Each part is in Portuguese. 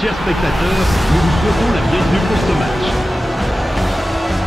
Chers spectateurs, nous vous souhaitons la bienvenue pour ce match.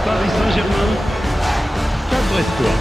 Paris Saint-Germain, Stade Brestois.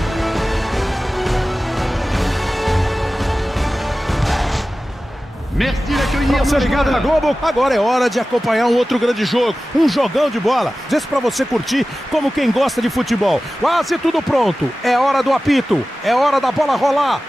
Merci d'accueillir Você ligado na. Globo? Agora é hora de acompanhar um outro grande jogo, um jogão de bola. Esse pra você curtir como quem gosta de futebol. Quase tudo pronto. É hora do apito, é hora da bola rolar.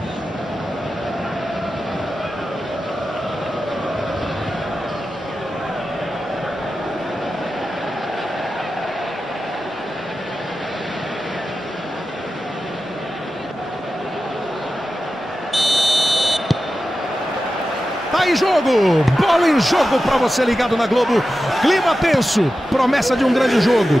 Tá em jogo, bola em jogo pra você ligado na Globo. Clima tenso, promessa de um grande jogo.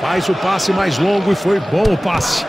Faz o passe mais longo e foi bom o passe.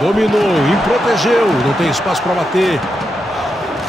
Dominou, protegeu, não tem espaço para bater.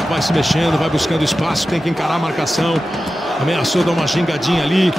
Vai se mexendo, vai buscando espaço, tem que encarar a marcação. Ameaçou dar uma gingadinha ali.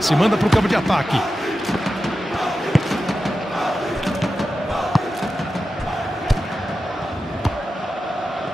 Se manda para o campo de ataque.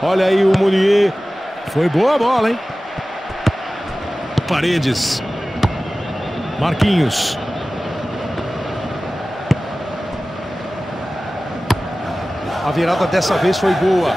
Olha aí o Munier. Foi boa a bola, hein? Paredes. Marquinhos. A virada dessa vez foi boa.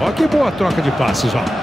Olha que boa troca de passes, ó.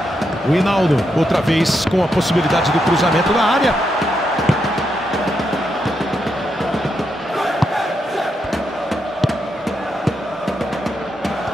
O Hinaldo, outra vez com a possibilidade do cruzamento na área.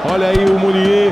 Olha aí o Munier.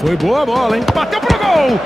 Foi boa a bola, hein? Bateu pro gol!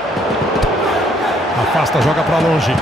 Afasta, joga pra longe.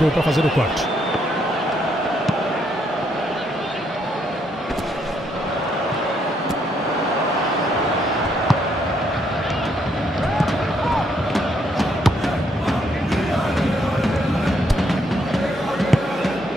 Voltou para fazer o corte.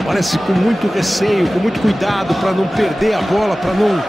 Parece com muito receio, com muito cuidado para não perder a bola, para não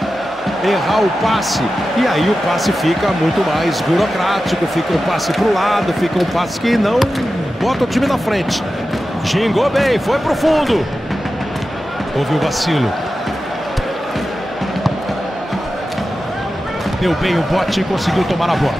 errar o passe. E aí o passe fica muito mais burocrático, fica um passe para o lado, fica um passe que não bota o time na frente. Xingou bem, foi pro fundo. Houve o vacilo. Deu bem o bote e conseguiu tomar a bola.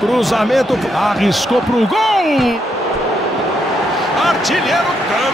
Cruzamento, arriscou pro gol. Artilheiro também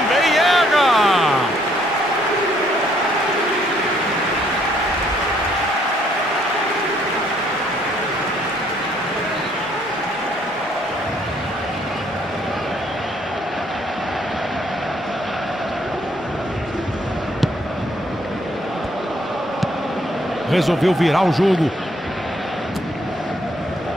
Resolveu virar o jogo.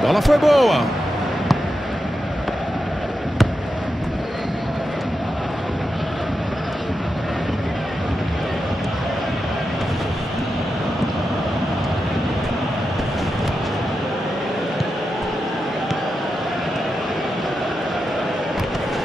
Bola foi boa.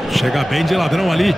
Chega bem de ladrão ali.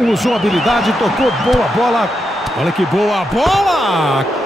Usou habilidade, tocou boa bola. Olha que boa bola!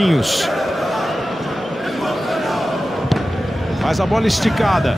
Marquinhos. Faz a bola esticada.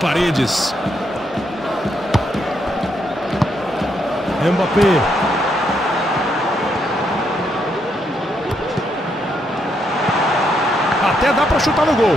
Paredes. Mbappé. Até dá para chutar no gol.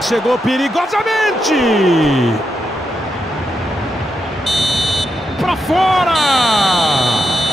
Chegou perigosamente. Para fora!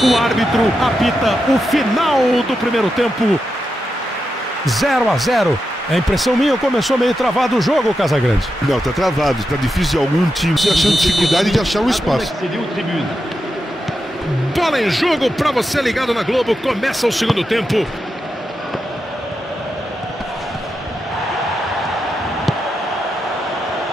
O árbitro apita o final do primeiro tempo. 0 a 0. É impressão minha, começou meio travado o jogo, Casagrande. Não, tá travado. Tá difícil de algum time se achando dificuldade de achar um espaço. Bola em jogo para você ligado na Globo. Começa o segundo tempo.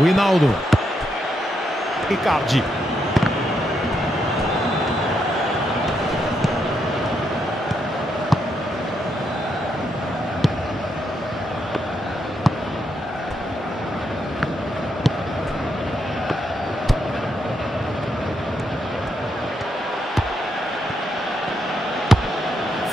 O Hinaldo. Ricardi.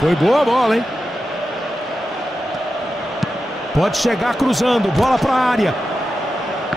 Foi boa a bola, hein? Pode chegar cruzando, bola para a área.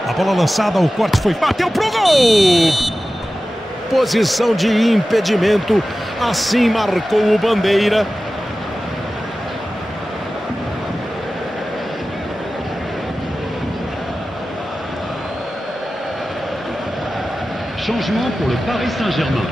A bola lançada, o corte foi. Bateu pro gol! Posição de impedimento. Assim marcou o Bandeira. Changement pour le Paris Saint-Germain.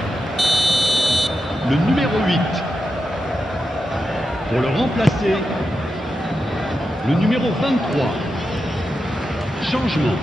Le numéro 8 pour le remplacer, le numéro 23. Changement.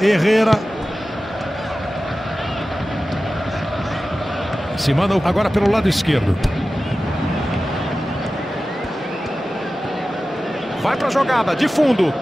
Herrera. Se manda agora pelo lado esquerdo. Vai para a jogada, de fundo.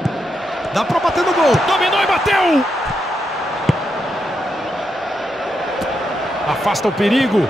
Dá para bater no gol. Dominou e bateu. Afasta o perigo.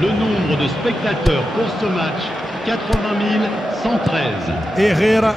Le nombre de spectateurs pour ce match, 80 113. Herrera.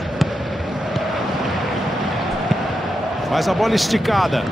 Faz a bola esticada.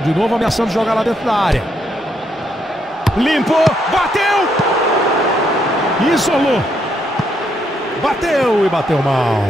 De novo ameaçando jogar lá dentro da área. Limpou, bateu! Isolou. Bateu e bateu mal.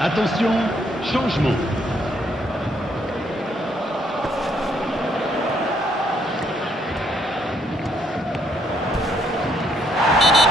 Attention, changement.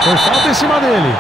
Foi falta em cima dele.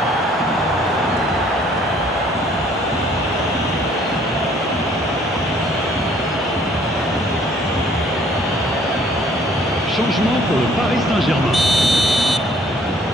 Changement pour le Paris Saint-Germain.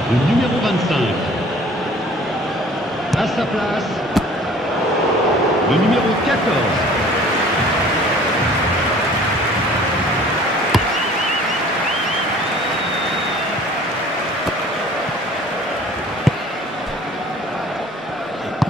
Le numéro 25. À sa place, le numéro 14.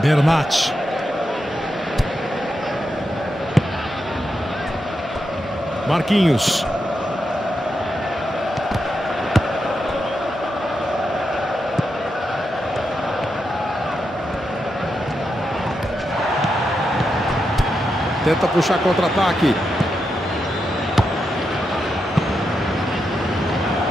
Bernat. Marquinhos. Tenta puxar contra-ataque.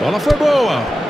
Bola foi boa.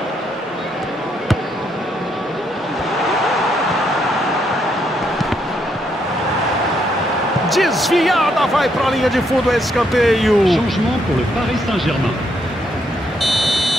Desviada, vai para a linha de fundo, é escanteio. Changement pour le Paris Saint-Germain.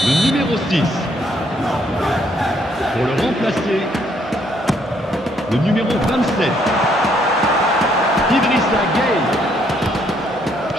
Le numéro 6. Pour le remplacer, le numéro 27. Idrissa Gueye.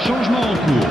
Changement en cours.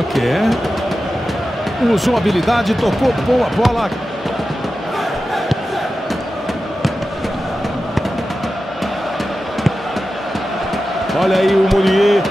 Ok. Usou habilidade, tocou boa bola. Olha aí o Munier.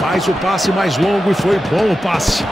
Faz o passe mais longo e foi bom o passe.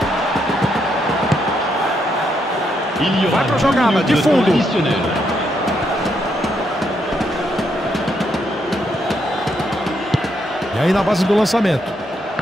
Vai pra deux jogada, de fundo. E aí na base do lançamento.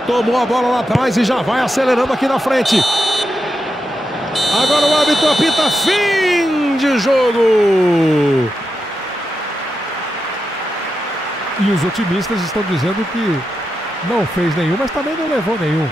Tomou a bola lá atrás e já vai acelerando aqui na frente. Agora o árbitro apita fim de jogo. E os otimistas estão dizendo que não fez nenhum, mas também não levou nenhum.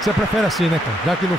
Você prefere assim, né, cara? Já que não